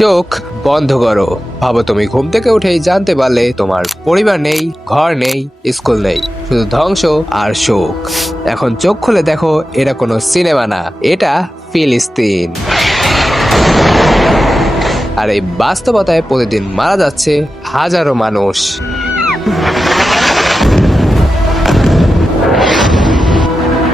চোখ বন্ধ করো। ভাবো তুমি ঘুম থেকে উঠেই জানতে পারলে তোমার পরিবার নেই, ঘর নেই, স্কুল নেই, শুধু ধ্বংস আর শোক। এখন চোখ খুলে দেখো এটা কোনো সিনেমা না, এটা ফিলিস্তিন। আর এই বাস্তবতায় প্রতিদিন মারা যাচ্ছে হাজারো মানুষ।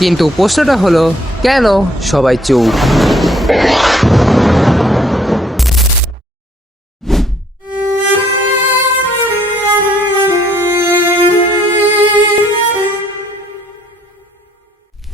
কিন্তু প্রশ্নটা হলো, কেন সবাই চুপ?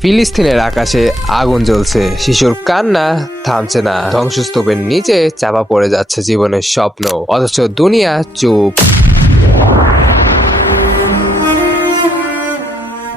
ফিলিস্তিনের আকাশে আগুন জ্বলছে, শিশুর কান্না থামছে না, ধ্বংসস্তূপের নিচে চাপা পড়ে যাচ্ছে জীবনের স্বপ্ন, অথচ দুনিয়া চুপ।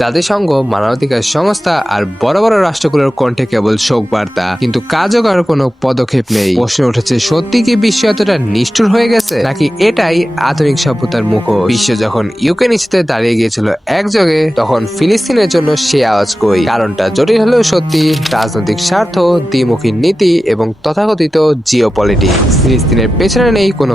জাতিসংঘ, মানবাধিকার সংস্থা আর বড় বড় রাষ্ট্রগুলোর কণ্ঠে কেবল শোক বার্তা কিন্তু কার্যকর কোনো পদক্ষেপ নেই। প্রশ্ন উঠেছে, সত্যি কি বিশ্ব এতটা নিষ্ঠুর হয়ে গেছে? নাকি এটাই আধুনিক সভ্যতার মুখ বিশ্ব যখন ইউক্রেন ইস্যুতে দাঁড়িয়ে গিয়েছিল একযোগে, তখন ফিলিস্তিনের জন্য সে আওয়াজ কই? কারণটা জটিল হলেও সত্যি, রাজনৈতিক স্বার্থ, দ্বিমুখী নীতি এবং তথাকথিত জিও পলিটিক্স ফিলিস্তিনের পেছনে নেই কোনো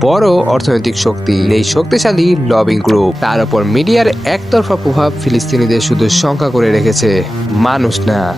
বড় অর্থনৈতিক শক্তি। নেই শক্তিশালী লবিং গ্রুপ। তার উপর মিডিয়ার একতরফা প্রভাব ফিলিস্তিনিদের শুধু শঙ্কা করে রেখেছে, মানুষ না।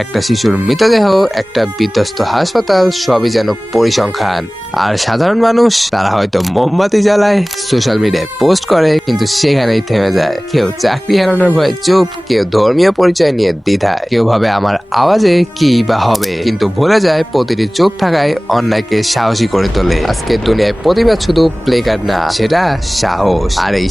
একটা শিশুর মৃতদেহ, একটা বিধ্বস্ত হাসপাতাল, সবই যেন পরিসংখ্যান। আর সাধারণ মানুষ, তারা হয়তো মোমবাতি জ্বালায় সোশ্যাল মিডিয়ায় পোস্ট করে, কিন্তু সেখানেই থেমে যায়। কেউ চাকরি হারানোর ভয়ে চুপ, কেউ ধর্মীয় পরিচয় নিয়ে দ্বিধায়। কেউ ভাবে আমার আওয়াজে কি বা হবে, কিন্তু ভুলে যায় প্রতিটি চুপ থাকায় অন্যায়কে সাহসী করে তোলে। আজকে দুনিয়ায় প্রতিবাদ শুধু প্লে কার্ড না, সেটা সাহস। আর এই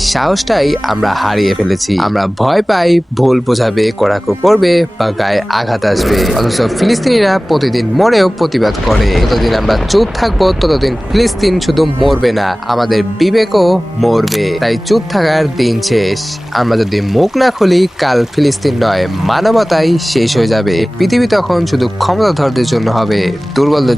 সাহসটাই আমরা হারিয়ে ফেলেছি। আমরা ভয় পাই, ভুল বোঝাবে, কড়াকো করবে বা গায়ে আঘাত আসবে। অথচ ফিলিস্তিনিরা প্রতিদিন মরেও প্রতিবাদ করে। যতদিন আমরা চুপ থাকব ততদিন ফিলিস্তিন শুধু মরবে না, আমাদের বিবেকও মরবে। তাই চুপ থাকার দিন শেষ। আমরা যদি মুখ না খুলি, কাল ফিলিস্তিন নয়, মানবতাই শেষ হয়ে যাবে। পৃথিবী তখন শুধু ক্ষমতাধরদের জন্য হবে, দুর্বলদের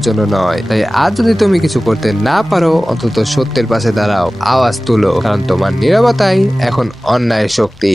জন্য নয়। তাই আজ যদি তুমি কিছু করতে না পারো, অন্তত সত্যের পাশে দাঁড়াও, আওয়াজ তুলো, কারণ তোমার নিরবতাই এখন অন্যায়ের শক্তি।